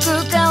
took out